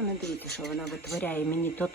А не дивіться, що вона витворяє мені тут.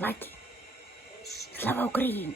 Лакі. Слава Україні!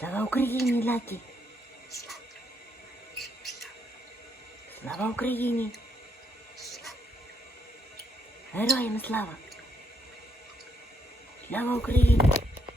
Слава Україні, Лакі! Слава Україні! Героям слава! Слава Україні!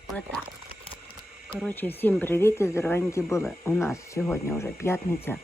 Отак. Коротше, всім привіт і здоровенькі були. У нас сьогодні вже п'ятниця.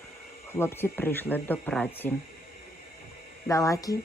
Хлопці прийшли до праці. Далакі,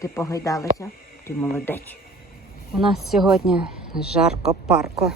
ти погайдалася? Ти молодець. У нас сьогодні жарко, парко.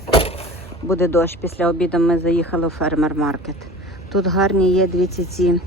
Буде дощ. Після обіду ми заїхали у фермер-маркет. Тут гарні є дивіться ці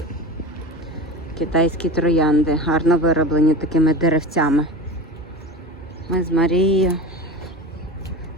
китайські троянди, гарно вироблені такими деревцями. Ми з Марією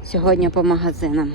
сьогодні по магазинам.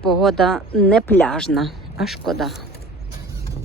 Погода не пляжна, а шкода.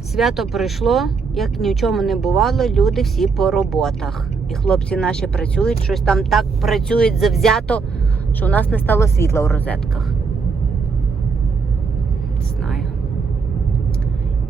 Свято пройшло, як ні в чому не бувало, люди всі по роботах. І хлопці наші працюють, щось там так працюють завзято, що у нас не стало світла в розетках. Знаю.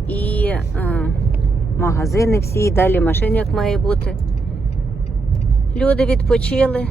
І е, магазини всі, і далі машин, як має бути. Люди відпочили.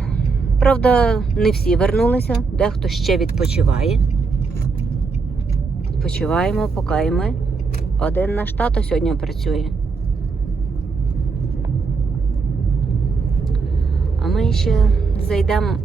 Правда, не всі вернулися, дехто ще відпочиває. Відпочиваємо, поки і ми. Один наш тато сьогодні працює. А ми ще зайдемо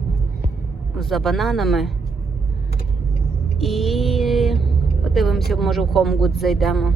за бананами і подивимося, може в Хомгуд зайдемо.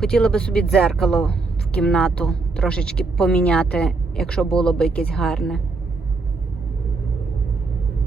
Хотіла би собі дзеркало в кімнату трошечки поміняти, якщо було б якесь гарне.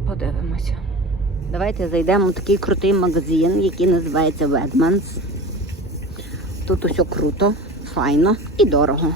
Подивимося. Давайте зайдемо в такий крутий магазин, який називається Ведманс. Тут усе круто, файно і дорого.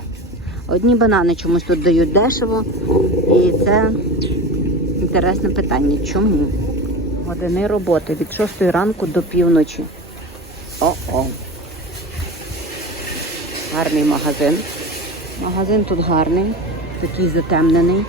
Одні банани чомусь тут дають дешево. І це інтересне питання. Чому? Години роботи від 6 ранку до півночі. О-о. Гарний магазин. Магазин тут гарний, такий затемнений.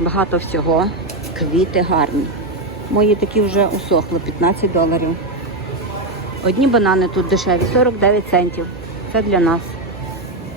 Багато всього. Квіти гарні. Мої такі вже усохли, 15 доларів. Одні банани тут дешеві, 49 центів. Це для нас.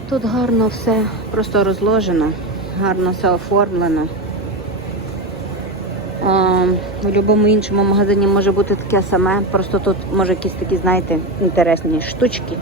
Тут гарно все просто розложено, гарно все оформлено. В будь-якому іншому магазині може бути таке саме, просто тут може якісь такі, знаєте, інтересні штучки,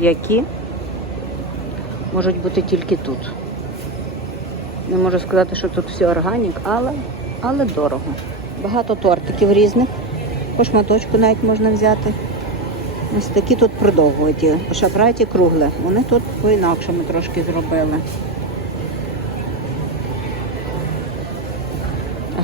які можуть бути тільки тут. Не можу сказати, що тут все органік, але, але дорого. Багато тортиків різних. По шматочку навіть можна взяти. Ось такі тут продовгують. Шапраті кругле. Вони тут по-інакшому трошки зробили.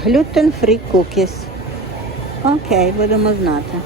Gluten free cookies. Окей, будемо знати.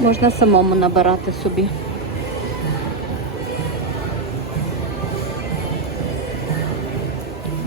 Можна самому набирати собі.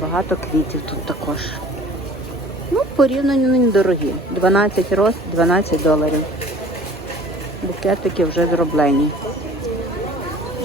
Багато квітів тут також. Ну, порівняно недорогі. 12 роз, 12 доларів. Букетики вже зроблені.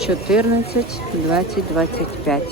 14, 20, 25.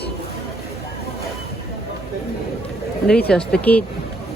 Дивіться, ось такий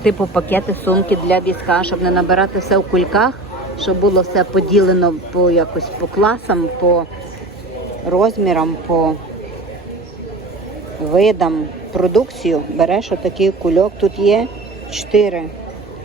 типу пакети сумки для візка, щоб не набирати все в кульках, щоб було все поділено по якось по класам, по розмірам, по видам продукцію. Береш отакий кульок. Тут є 4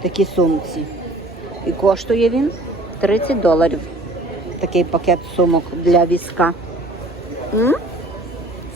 такі сумці. І коштує він 30 доларів. Такий пакет сумок для візка.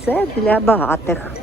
Це для багатих.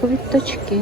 Квіточки.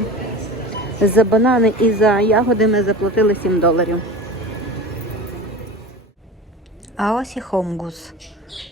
За банани і за ягоди ми заплатили 7 доларів. А ось і Хомгус.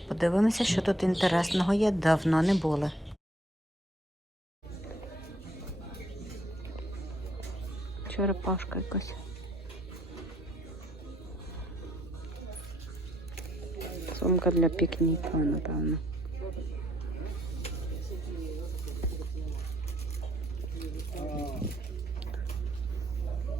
Подивимося, що тут інтересного є. Давно не були. Черепашка якась. Сумка для пікніку, напевно.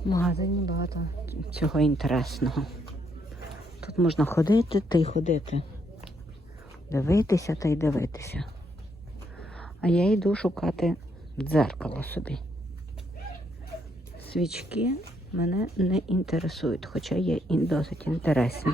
В магазині багато цього інтересного. Тут можна ходити та й ходити. Дивитися та й дивитися. А я йду шукати дзеркало собі свічки мене не інтересують, хоча є і досить інтересні.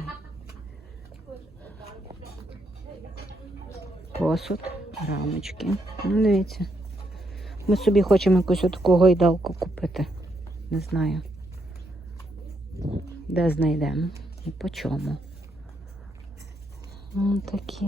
Посуд, рамочки. Ну, дивіться. Ми собі хочемо якусь таку гойдалку купити. Не знаю, де знайдемо і по чому. Ось такі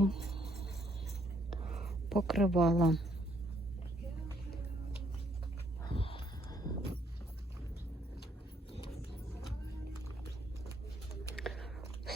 покривала.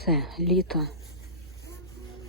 Все, літо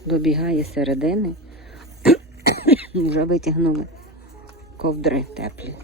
добігає середини. Вже витягнули ковдри теплі.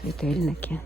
Світильники.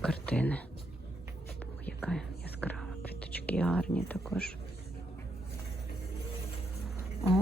Картини. Яка квіточки гарні також.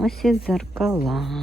Ось і дзеркала.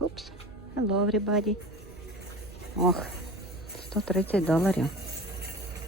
Упс. Hello, everybody. Ох, 130 доларів.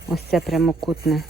Ось це прямокутне.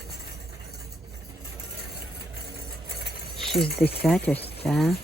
60 ось це.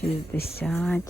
60.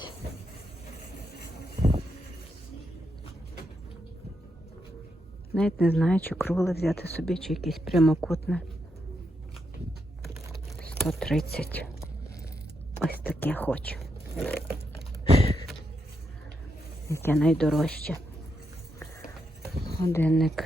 Навіть не знаю, чи кругле взяти собі, чи якесь прямокутне. 130. Ось таке хочу. Яке найдорожче. Годинник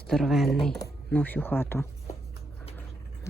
здоровенний на всю хату.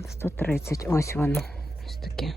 130. Ось воно. Ось таке.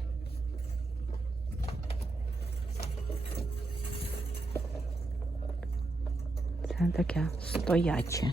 Це таке стояче.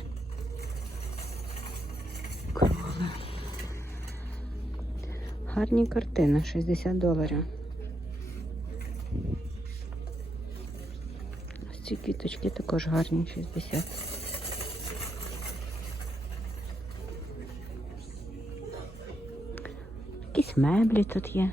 Кругле. Гарні картини, 60 доларів. Ось ці квіточки також гарні, 60. Якісь меблі тут є.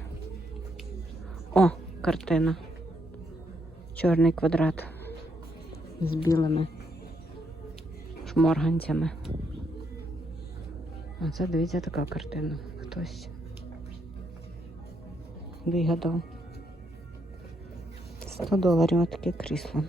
О, картина. Чорний квадрат з білими шморганцями. Оце дивіться така картина. Хтось вигадав. 100 доларів таке крісло.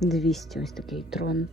200 ось такий трон.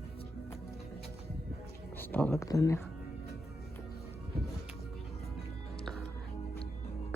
Столик до них.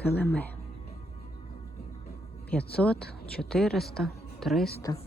Килими. 500, 400, 300.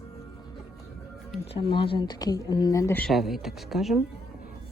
Це магазин такий не дешевий, так скажемо.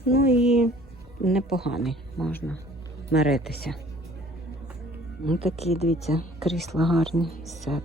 Ну і непоганий, можна миритися. Ось такі, дивіться, крісла гарні, сет.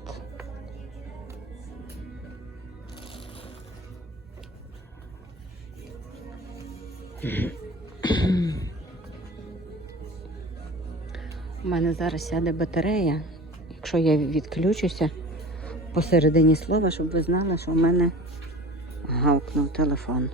У мене зараз сяде батарея. Якщо я відключуся посередині слова, щоб ви знали, що в мене гавкнув телефон.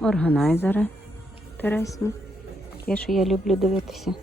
Органайзери інтересні. Ті, що я люблю дивитися.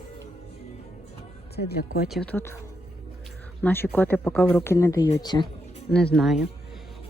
Це для котів тут. Наші коти поки в руки не даються. Не знаю.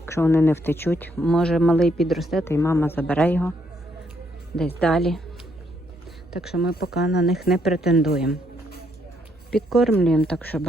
Якщо вони не втечуть, може малий підросте, і мама забере його десь далі. Так що ми поки на них не претендуємо. Підкормлюємо так, щоб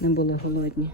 не були голодні.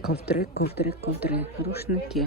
Ковдри, ковдри, ковдри, рушники.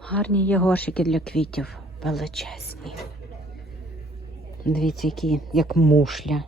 Гарні є горщики для квітів, величезні. Дивіться, які, як мушля.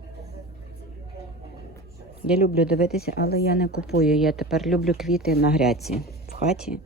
Я люблю дивитися, але я не купую. Я тепер люблю квіти на грядці в хаті.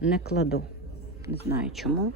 Не кладу. Не знаю чому.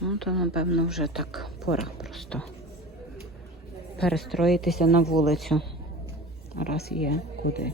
Ну, то, напевно, вже так пора просто перестроїтися на вулицю. Раз є куди.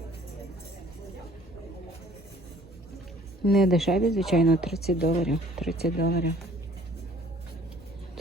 Не дешеві, звичайно, 30 доларів. 30 доларів.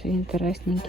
Це інтересні.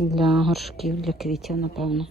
Для горшків, для квітів, напевно.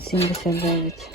79.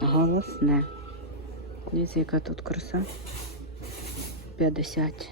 Голосне. Дивіться, яка тут краса. 50.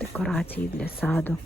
Декорації для саду.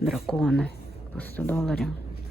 Дракони по 100 доларів.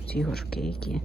Ці горшки які.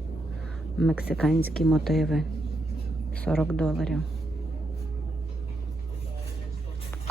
Мексиканські мотиви. 40 доларів.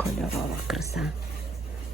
Кольорова краса.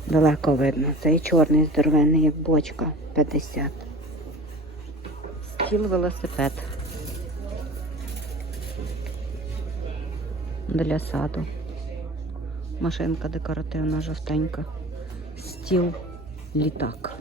Далеко видно. Цей чорний здоровенний, як бочка. 50. Стіл велосипед. Для саду. Машинка декоративна, жовтенька. Стіл літак.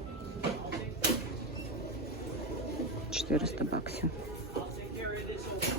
400 баксів.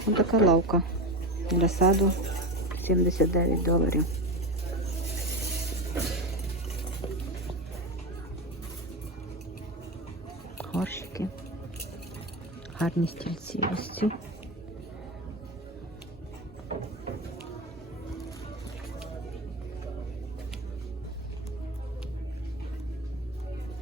Ось така лавка для саду 79 доларів. Горщики. Гарні стільці ось ці.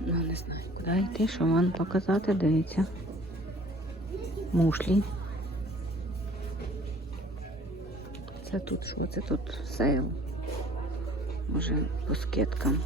Ну, не знаю, куди йти, що вам показати, дивіться. Мушлі. Це тут що? Це тут сейл. Може, по скидкам.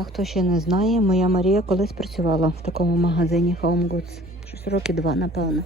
А хто ще не знає, моя Марія колись працювала в такому магазині Home Goods. Щось роки два, напевно.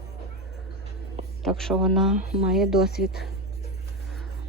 Так що вона має досвід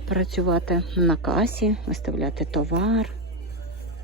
працювати на касі, виставляти товар.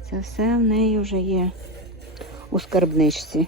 Це все в неї вже є у скарбничці.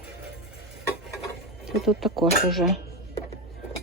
Це тут також уже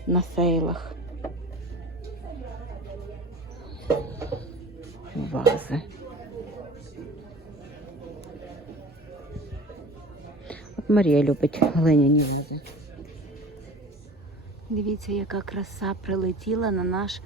на сейлах. Вази. Марія любить глиняні вази. Дивіться, яка краса прилетіла на наш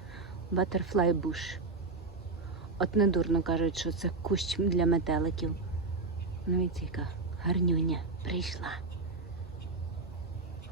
Butterfly Bush. От недурно кажуть, що це кущ для метеликів. Дивіться, яка гарнюня прийшла.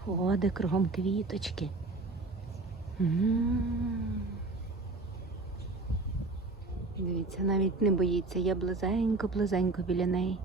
Ходить кругом квіточки. М. Дивіться, навіть не боїться, я близенько-близенько біля неї.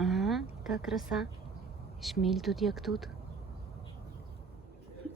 Ага, яка краса. Шміль тут як тут.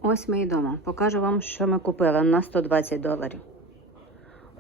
Ось ми і вдома. Покажу вам, що ми купили на 120 доларів.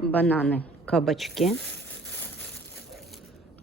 Банани, кабачки,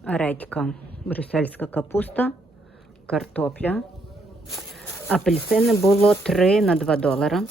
редька, брюссельська капуста, картопля. Апельсини було 3 на 2 долара.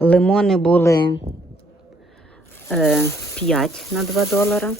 Лимони були е, 5 на 2 долара.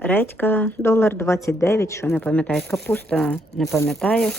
Редька долар 29, що не пам'ятаю. Капуста не пам'ятаю.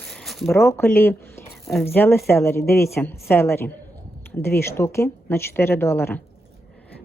Брокколі. Е, Взяли селері. Дивіться, селері. Дві штуки на 4 долара.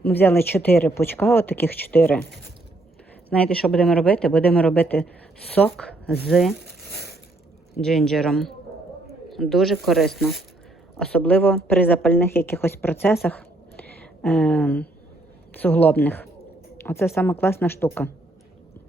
Ми взяли 4 пучка, от таких 4. Знаєте, що будемо робити? Будемо робити сок з джинджером. Дуже корисно. Особливо при запальних якихось процесах е- суглобних. Оце сама класна штука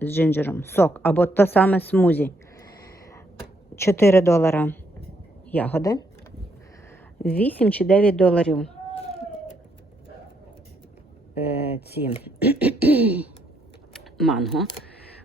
з джинджером. Сок або то саме смузі. 4 долара ягоди. 8 чи 9 доларів е, ці манго.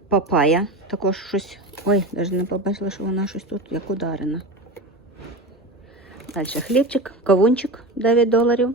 Папая також щось. Ой, навіть не побачила, що вона щось тут як ударена. Далі хлібчик, кавунчик 9 доларів,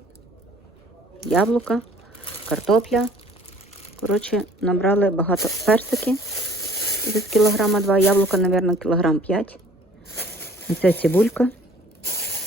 яблука, картопля. Коротше, набрали багато персики. Десь кілограма 2, яблука, мабуть, кілограм 5. Оце цибулька.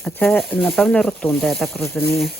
А це, напевно, ротунда, я так розумію.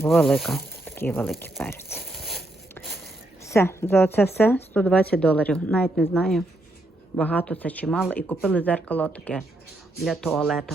Велика. Такий великий перець. Все, за це все 120 доларів. Навіть не знаю, багато це чи мало. І купили зеркало таке для туалета.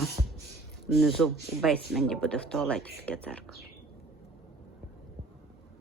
Внизу у бейсменті буде в туалеті таке дзеркало.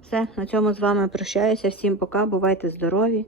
Все, на цьому з вами прощаюся. Всім пока, бувайте здорові.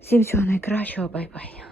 Всім всього найкращого, бай-бай.